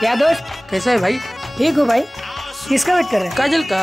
क्या दोस्त? कैसा है भाई? ठीक हो भाई। किसका वेट कर रहे हैं? काजल का।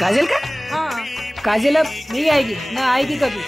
काजल का? हाँ। काजल अब नहीं आएगी ना आएगी कभी।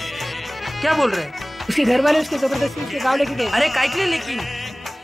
क्या बोल रहे हैं? उसके घर वाले उसके ज़बरदस्ती उसके गाँव लेके गए। अरे काय के लिए लेकिन।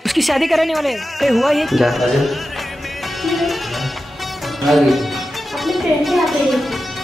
उसकी शादी कराने वाले कहीं हुआ ये? क्या काजल। आ गई। अपने फ्रेंड के यहाँ पे गई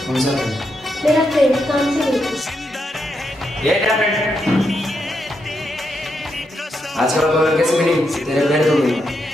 कौन सा फ्रेंड मेरा फ्रेंड काम से ये तेरा फ्रेंड आज का कैसे मिली? तेरे पैर तो मिली।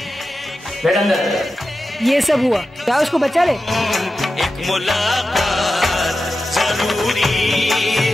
बैठ अंदर ये सब हुआ। क्या उसको बचा ले? एक मुलाकात ज़रूरी।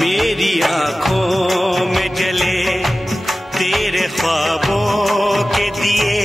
मेरी आँखों में तेरे ख्वाबों के दिए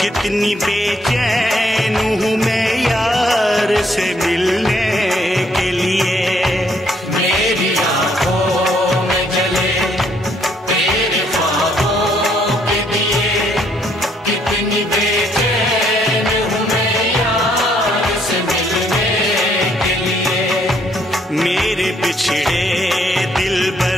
कितनी बेचैन हूँ मैं यार से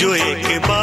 जो एक बार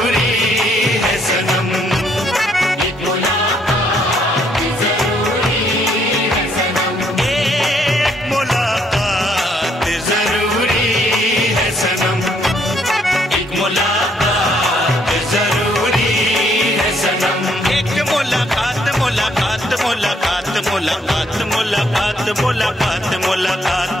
मुलाकात